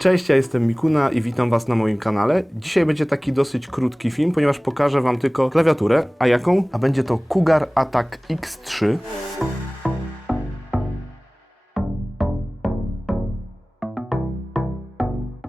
Cześć, ja jestem Mikuna i witam Was na moim kanale. Dzisiaj będzie taki dosyć krótki film, ponieważ pokażę Wam tylko klawiaturę. A jaką? A będzie to Cougar Attack X3.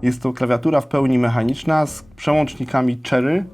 Jest to klawiatura w pełni mechaniczna z przełącznikami Cherry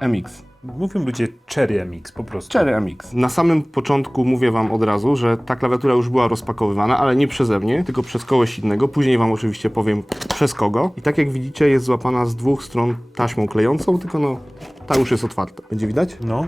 MX. Mówią ludzie Cherry MX po prostu. Cherry MX. Na samym początku mówię Wam od razu, że ta klawiatura już była rozpakowywana, ale nie przeze mnie, tylko przez kogoś innego. Później Wam oczywiście powiem przez kogo. I tak jak widzicie, jest złapana z dwóch stron taśmą klejącą, tylko no, ta już jest otwarta. Będzie widać? No,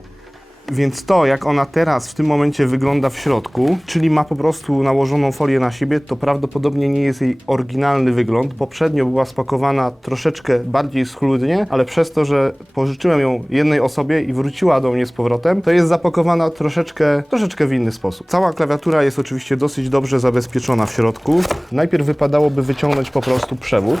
Więc to, jak ona teraz w tym momencie wygląda w środku, czyli ma po prostu nałożoną folię na siebie, to prawdopodobnie nie jest jej oryginalny wygląd. Poprzednio była spakowana troszeczkę bardziej schludnie, ale przez to, że pożyczyłem ją jednej osobie i wróciła do mnie z powrotem, to jest zapakowana troszeczkę, troszeczkę w inny sposób. Cała klawiatura jest oczywiście dosyć dobrze zabezpieczona w środku. Najpierw wypadałoby wyciągnąć po prostu przewód.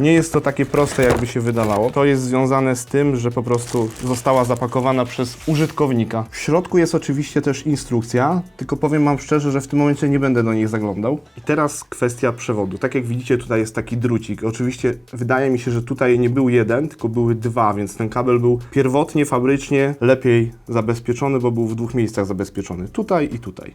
Nie jest to takie proste, jakby się wydawało. To jest związane z tym, że po prostu została zapakowana przez użytkownika. W środku jest oczywiście też instrukcja, tylko powiem Wam szczerze, że w tym momencie nie będę do niej zaglądał. I teraz kwestia przewodu. Tak jak widzicie, tutaj jest taki drucik. Oczywiście wydaje mi się, że tutaj nie był jeden, tylko były dwa, więc ten kabel był pierwotnie, fabrycznie lepiej zabezpieczony, bo był w dwóch miejscach zabezpieczony. Tutaj i tutaj.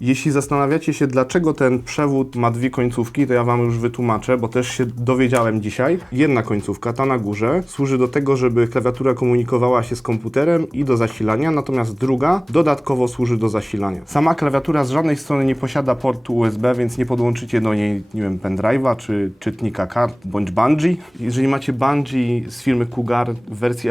Jeśli zastanawiacie się, dlaczego ten przewód ma dwie końcówki, to ja Wam już wytłumaczę, bo też się dowiedziałem dzisiaj. Jedna końcówka, ta na górze, służy do tego, żeby klawiatura komunikowała się z komputerem i do zasilania, natomiast druga dodatkowo służy do zasilania. Sama klawiatura z żadnej strony nie posiada portu USB, więc nie podłączycie do niej, nie wiem, pendrive'a czy czytnika kart bądź bungee. Jeżeli macie bungee z firmy Cougar w wersji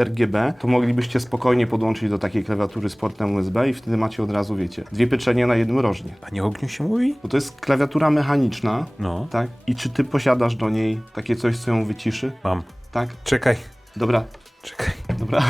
RGB, to moglibyście spokojnie podłączyć do takiej klawiatury z portem USB i wtedy macie od razu, wiecie, dwie pieczenie na jednym rożnie. Panie Ogniu się mówi? Bo to jest klawiatura mechaniczna, No, tak? I czy ty posiadasz do niej takie coś, co ją wyciszy? mam. Tak? Czekaj, Dobra, czekaj. dobra,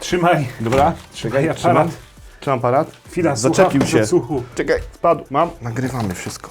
Trzymaj. dobra. Czekaj, trzymam. aparat. Trzymam aparat. Chwila, Zaczepił słuchawki się. Czekaj, spadł. Mam. Nagrywamy wszystko.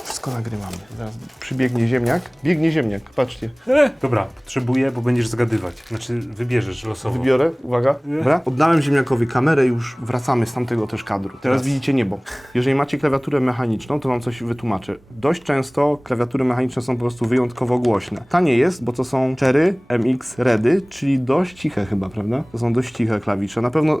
Wszystko nagrywamy. Zaraz przybiegnie ziemniak. Biegnie ziemniak, patrzcie. E, dobra, potrzebuję, bo będziesz zgadywać. Znaczy, wybierzesz losowo. Wybiorę, uwaga. Nie. Dobra. Oddałem ziemniakowi kamerę i już wracamy z tamtego też kadru. Teraz Raz. widzicie niebo. Jeżeli macie klawiaturę mechaniczną, to wam coś wytłumaczę. Dość często klawiatury mechaniczne są po prostu wyjątkowo głośne. Ta nie jest, bo to są Cherry MX Redy, czyli dość ciche chyba, prawda? To są dość ciche klawisze. Na pewno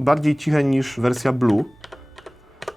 bardziej ciche niż wersja Blue.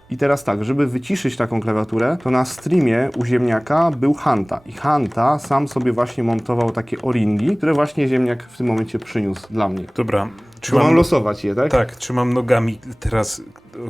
I teraz tak, żeby wyciszyć taką klawiaturę, to na streamie u ziemniaka był Hanta. I Hanta sam sobie właśnie montował takie o-ringi, które właśnie ziemniak w tym momencie przyniósł dla mnie. Dobra, Czy mam losować je, tak? tak, trzymam nogami teraz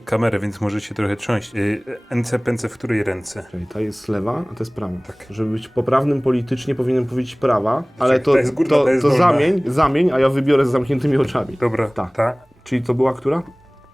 kamerę, więc może się trochę trząść. Y, NC, pęce w której ręce? Czyli ta jest lewa, a to jest prawa. Tak. Żeby być poprawnym politycznie, powinienem powiedzieć prawa, ale to, ta jest górna, to, ta jest to zamień, zamień, a ja wybiorę z zamkniętymi oczami. Dobra, Ta. ta. Czyli to była która?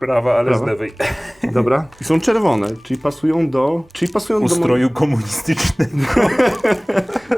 Prawa, ale Prawa. z lewej. Dobra. I są czerwone, czyli pasują do... Czyli pasują do... Ustroju komunistycznego.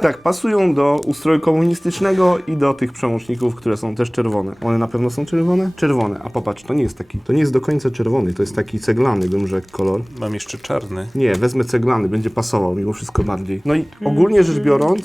Tak, pasują do ustroju komunistycznego i do tych przełączników, które są też czerwone. One na pewno są czerwone? Czerwone. A popatrz, to nie jest taki, to nie jest do końca czerwony, to jest taki ceglany, bym rzekł, kolor. Mam jeszcze czarny. Nie, wezmę ceglany, będzie pasował mimo wszystko bardziej. No i ogólnie rzecz biorąc,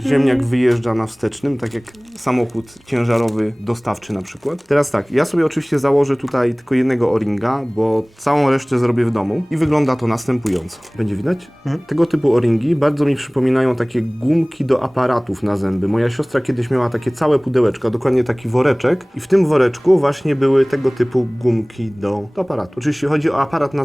ziemniak wyjeżdża na wstecznym, tak jak samochód ciężarowy dostawczy na przykład. Teraz tak, ja sobie oczywiście założę tutaj tylko jednego o-ringa, bo całą resztę zrobię w domu i wygląda to następująco. Będzie widać? Tego typu o-ringi bardzo mi przypominają takie gumki do aparatów na zęby. Moja siostra kiedyś miała takie całe pudełeczko, dokładnie taki woreczek i w tym woreczku właśnie były tego typu gumki do, do aparatu. Oczywiście chodzi o aparat na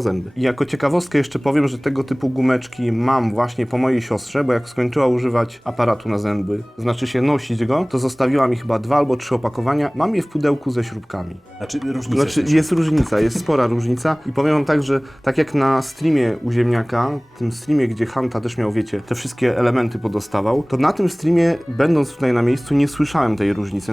zęby. I jako ciekawostkę jeszcze powiem, że tego typu gumeczki mam właśnie po mojej siostrze, bo jak skończyła używać aparatu na zęby, znaczy się nosić go, to zostawiła mi chyba dwa albo trzy opakowania. Mam je w pudełku ze śrubkami. Znaczy, różnica Znaczy jest. jest różnica, jest spora różnica i powiem wam tak, że tak jak na streamie u Ziemniaka, tym streamie, gdzie Hanta też miał, wiecie, te wszystkie elementy podostawał, to na tym streamie, będąc tutaj na miejscu, nie słyszałem tej różnicy.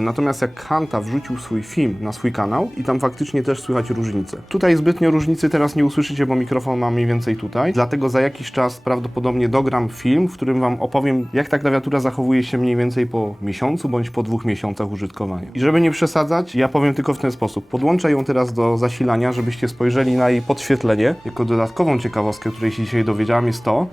Natomiast jak Hanta wrzucił swój film na swój kanał i tam faktycznie też słychać różnicę. Tutaj zbytnio różnicy teraz nie usłyszycie, bo mikrofon mam mniej więcej tutaj, dlatego za jakiś czas prawdopodobnie dogram film, w którym wam opowiem, jak ta klawiatura zachowuje się mniej więcej po miesiącu bądź po dwóch miesiącach użytkowania. I żeby nie przesadzać, ja powiem tylko w ten sposób. Podłączę ją teraz do zasilania, żebyście spojrzeli na jej podświetlenie. Jako dodatkową ciekawostkę, której się dzisiaj dowiedziałem, jest to,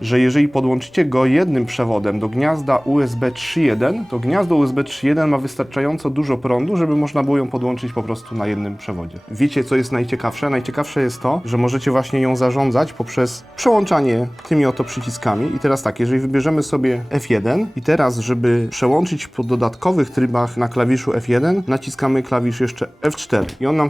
że jeżeli podłączycie go jednym przewodem do gniazda USB 3.1, to gniazdo USB 3.1 ma wystarczająco dużo prądu, żeby można było ją podłączyć po prostu na jednym przewodzie. Wiecie, co jest najciekawsze? Najciekawsze jest to, że możecie właśnie ją zarządzać poprzez przełączanie tymi oto przyciskami. I teraz tak, jeżeli wybierzemy sobie F1 i teraz, żeby przełączyć po dodatkowych trybach na klawiszu F1, naciskamy klawisz jeszcze F4 i on nam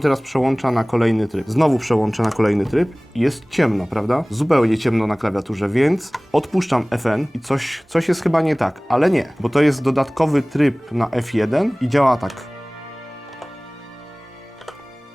teraz przełącza na kolejny tryb. Znowu przełączę na kolejny tryb i jest ciemno, prawda? Zupełnie ciemno na klawiaturze, więc odpuszczam FN i coś, coś jest chyba nie tak, ale nie, bo to jest dodatkowy tryb na F1 i działa tak.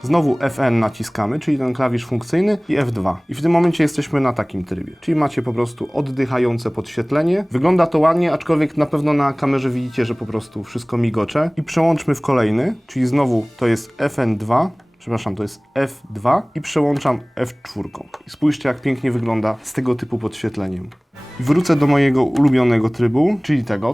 Znowu FN naciskamy, czyli ten klawisz funkcyjny i F2. I w tym momencie jesteśmy na takim trybie. Czyli macie po prostu oddychające podświetlenie. Wygląda to ładnie, aczkolwiek na pewno na kamerze widzicie, że po prostu wszystko migocze. I przełączmy w kolejny, czyli znowu to jest FN2. Przepraszam, to jest F2 i przełączam F4. I spójrzcie, jak pięknie wygląda z tego typu podświetleniem. Wrócę do mojego ulubionego trybu, czyli tego,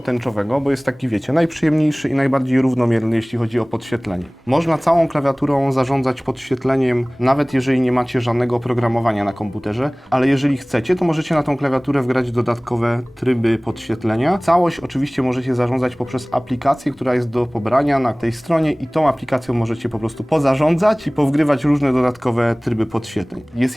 tęczowego, bo jest taki, wiecie, najprzyjemniejszy i najbardziej równomierny, jeśli chodzi o podświetlenie. Można całą klawiaturą zarządzać podświetleniem, nawet jeżeli nie macie żadnego oprogramowania na komputerze, ale jeżeli chcecie, to możecie na tą klawiaturę wgrać dodatkowe tryby podświetlenia. Całość oczywiście możecie zarządzać poprzez aplikację, która jest do pobrania na tej stronie i tą aplikacją możecie po prostu pozarządzać i powgrywać różne dodatkowe tryby podświetleń. Jest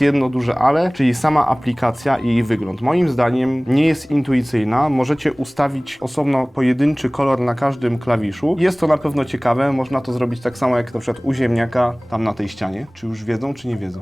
jedno duże ale, czyli sama aplikacja i jej wygląd. Moim zdaniem nie jest intuicyjna. Możecie ustawić osobno pojedynczy kolor na każdym klawiszu. Jest to na pewno ciekawe. Można to zrobić tak samo jak na przykład u ziemniaka tam na tej ścianie. Czy już wiedzą, czy nie wiedzą?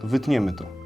To wytniemy to.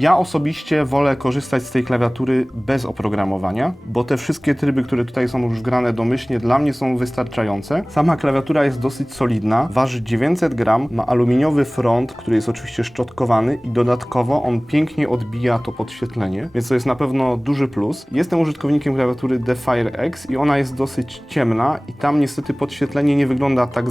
Ja osobiście wolę korzystać z tej klawiatury bez oprogramowania, bo te wszystkie tryby, które tutaj są już wgrane domyślnie, dla mnie są wystarczające. Sama klawiatura jest dosyć solidna, waży 900 gram, ma aluminiowy front, który jest oczywiście szczotkowany i dodatkowo on pięknie odbija to podświetlenie, więc to jest na pewno duży plus. Jestem użytkownikiem klawiatury The Fire X i ona jest dosyć ciemna i tam niestety podświetlenie nie wygląda tak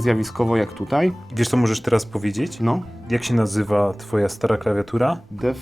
zjawiskowo jak tutaj. Wiesz, co możesz teraz powiedzieć? No, Jak się nazywa twoja stara klawiatura? The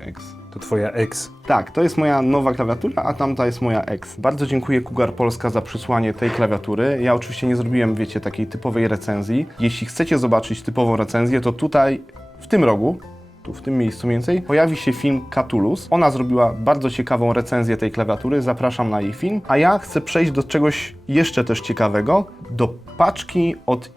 X. To twoja ex. Tak, to jest moja nowa klawiatura, a tamta jest moja ex. Bardzo dziękuję Kugar Polska za przysłanie tej klawiatury. Ja oczywiście nie zrobiłem, wiecie, takiej typowej recenzji. Jeśli chcecie zobaczyć typową recenzję, to tutaj, w tym rogu, tu w tym miejscu mniej więcej, pojawi się film Catulus. Ona zrobiła bardzo ciekawą recenzję tej klawiatury, zapraszam na jej film. A ja chcę przejść do czegoś jeszcze też ciekawego, do paczki od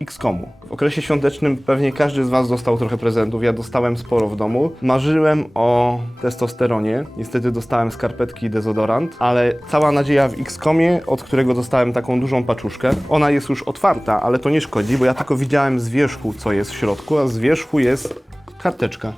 XCOMu. W okresie świątecznym pewnie każdy z Was dostał trochę prezentów, ja dostałem sporo w domu. Marzyłem o testosteronie, niestety dostałem skarpetki i dezodorant, ale cała nadzieja w XCOMie, od którego dostałem taką dużą paczuszkę. Ona jest już otwarta, ale to nie szkodzi, bo ja tylko widziałem z wierzchu, co jest w środku, a z wierzchu jest karteczka.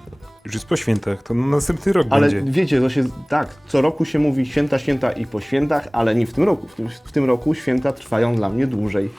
Już jest po świętach, to na następny rok Ale będzie. wiecie, to się tak, co roku się mówi święta, święta i po świętach, ale nie w tym roku. W tym, w tym roku święta trwają dla mnie dłużej.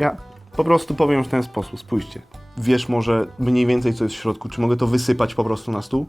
Ja po prostu powiem w ten sposób, spójrzcie. Wiesz może mniej więcej, co jest w środku. Czy mogę to wysypać po prostu na stół?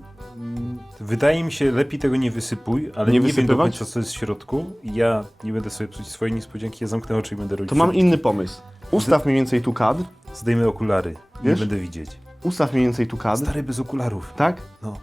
Wydaje mi się, lepiej tego nie wysypuj, ale Nie nie, wiem do wysypywać? końca, co jest w środku. Ja nie będę sobie psuć swojej niespodzianki, ja zamknę oczy i będę robić To mam sobie- inny pomysł. Ustaw mniej więcej tu kadr. Zdejmę okulary, Wiesz? nie będę widzieć. Ustaw mniej więcej tu kadr. Stary bez okularów. Tak? No.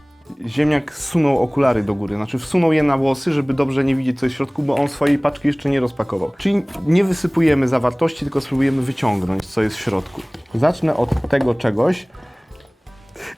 Ziemniak zsunął okulary do góry, znaczy wsunął je na włosy, żeby dobrze nie widzieć co jest w środku, bo on swojej paczki jeszcze nie rozpakował. Czyli nie wysypujemy zawartości, tylko spróbujemy wyciągnąć co jest w środku. Zacznę od tego czegoś.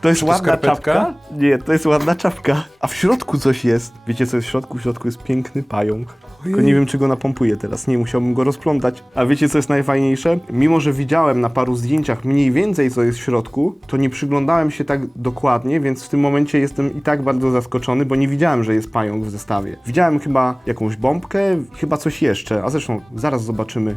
To jest to ładna skarpetka? czapka? Nie, to jest ładna czapka. A w środku coś jest. Wiecie co jest w środku? W środku jest piękny pająk. Tylko nie wiem, czy go napompuję teraz. Nie musiałbym go rozplątać. A wiecie, co jest najfajniejsze? Mimo, że widziałem na paru zdjęciach mniej więcej, co jest w środku, to nie przyglądałem się tak dokładnie, więc w tym momencie jestem i tak bardzo zaskoczony, bo nie widziałem, że jest pająk w zestawie. Widziałem chyba jakąś bombkę, chyba coś jeszcze. A zresztą zaraz zobaczymy,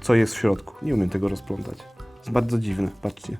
co jest w środku. Nie umiem tego rozplątać. Jest bardzo dziwne, patrzcie.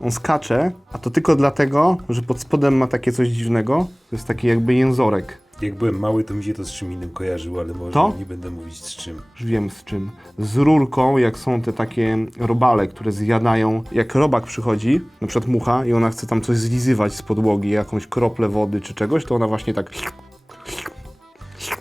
On skacze, a to tylko dlatego, że pod spodem ma takie coś dziwnego. To jest taki jakby jęzorek. Jak byłem mały, to mi się to z czym innym kojarzyło, ale może To? nie będę mówić z czym. Już wiem z czym. Z rurką, jak są te takie robale, które zjadają, jak robak przychodzi, na przykład mucha, i ona chce tam coś zlizywać z podłogi, jakąś kroplę wody czy czegoś, to ona właśnie tak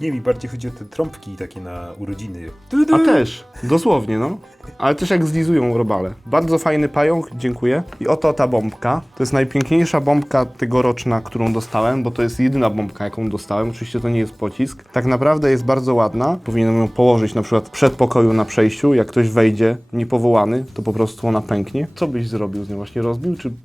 Nie, mi bardziej chodzi o te trąbki takie na urodziny. A też, dosłownie, no. Ale też jak zlizują robale. Bardzo fajny pająk, dziękuję. I oto ta bombka. To jest najpiękniejsza bombka tegoroczna, którą dostałem, bo to jest jedyna bombka, jaką dostałem. Oczywiście to nie jest pocisk. Tak naprawdę jest bardzo ładna. Powinienem ją położyć na przykład w przedpokoju na przejściu. Jak ktoś wejdzie niepowołany, to po prostu ona pęknie. Co byś zrobił z nią? Właśnie rozbił, czy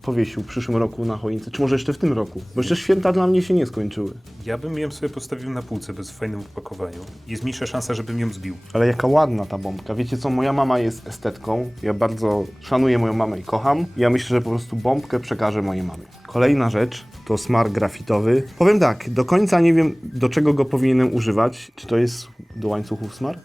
powiesił w przyszłym roku na choince? Czy może jeszcze w tym roku? Bo jeszcze święta dla mnie się nie skończyły. Ja bym ją sobie postawił na półce bez fajnym opakowaniu. Jest mniejsza szansa, żebym ją zbił. Ale jaka ładna ta bombka. Wiecie co, moja mama jest estetką. Ja bardzo szanuję moją mamę i kocham. Ja myślę, że po prostu bombkę przekażę mojej mamie. Kolejna rzecz to smar grafitowy. Powiem tak, do końca nie wiem, do czego go powinienem używać. Czy to jest do łańcuchów smar?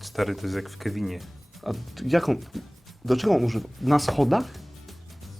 Stary, to jest jak w Kevinie. A jaką? Do czego on używa? Na schodach?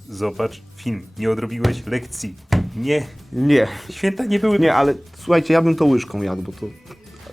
Zobacz film. Nie odrobiłeś lekcji. Nie. Nie. Święta nie były... Nie, ale słuchajcie, ja bym to łyżką jadł, bo to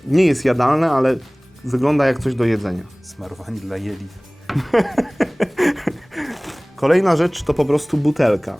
nie jest jadalne, ale wygląda jak coś do jedzenia. Smarowanie dla jeli. Kolejna rzecz to po prostu butelka.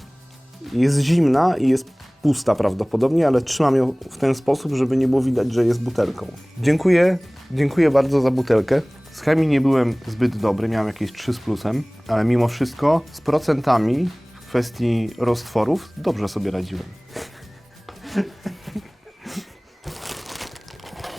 Jest zimna i jest pusta prawdopodobnie, ale trzymam ją w ten sposób, żeby nie było widać, że jest butelką. Dziękuję, dziękuję bardzo za butelkę. Z chemii nie byłem zbyt dobry, miałem jakieś 3 z plusem, ale mimo wszystko z procentami kwestii roztworów dobrze sobie radziłem.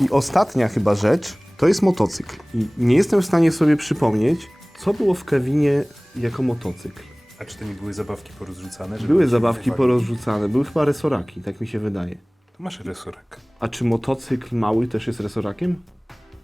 I ostatnia chyba rzecz to jest motocykl. I nie jestem w stanie sobie przypomnieć, co było w Kevinie jako motocykl. A czy to nie były zabawki porozrzucane? żeby Były zabawki porozrzucane, były chyba resoraki, tak mi się wydaje. To masz resorek. A czy motocykl mały też jest resorakiem?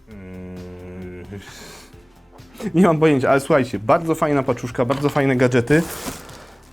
Yy... Nie mam pojęcia, ale słuchajcie, bardzo fajna paczuszka, bardzo fajne gadżety.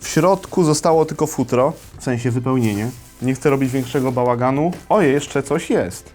W środku zostało tylko futro, w sensie wypełnienie. Nie chcę robić większego bałaganu. Oje, jeszcze coś jest.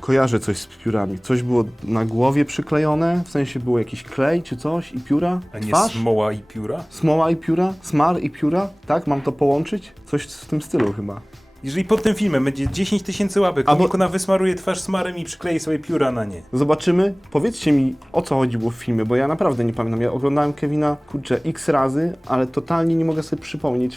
Kojarzę coś z piórami. Coś było na głowie przyklejone, w sensie było jakiś klej czy coś i pióra. A nie Twarz? smoła i pióra? Smoła i pióra? Smar i pióra? Tak, mam to połączyć? Coś w tym stylu chyba. Jeżeli pod tym filmem będzie 10 tysięcy łapek, Albo- Albo... wysmaruje twarz smarem i przyklei sobie pióra na nie. Zobaczymy. Powiedzcie mi, o co chodziło w filmie, bo ja naprawdę nie pamiętam. Ja oglądałem Kevina, kurczę, x razy, ale totalnie nie mogę sobie przypomnieć,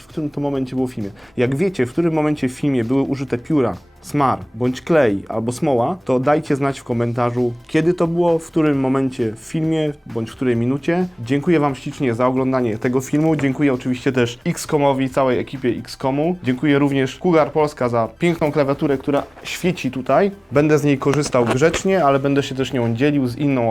w którym to momencie było w filmie. Jak wiecie, w którym momencie w filmie były użyte pióra, smar, bądź klej, albo smoła, to dajcie znać w komentarzu, kiedy to było, w którym momencie w filmie, bądź w której minucie. Dziękuję Wam ślicznie za oglądanie tego filmu. Dziękuję oczywiście też XCOMowi, całej ekipie XCOMu. Dziękuję również Kugar Polska za piękną klawiaturę, która świeci tutaj. Będę z niej korzystał grzecznie, ale będę się też nią dzielił z inną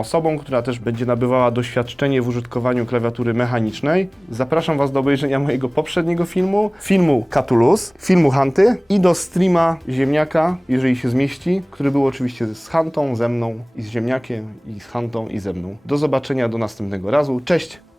osobą, która też będzie nabywała doświadczenie w użytkowaniu klawiatury mechanicznej. Zapraszam Was do obejrzenia mojego poprzedniego filmu, filmu Catulus, filmu Hanty i do streama Ziemniaka, jeżeli się zmieści, który był oczywiście z Hantą, ze mną i z Ziemniakiem i z Hantą i ze mną. Do zobaczenia do następnego razu. Cześć!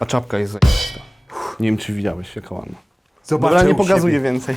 A czapka jest zajebista. Nie wiem, czy widziałeś, jaka ładna. Zobaczę Dobra, nie pokazuję więcej.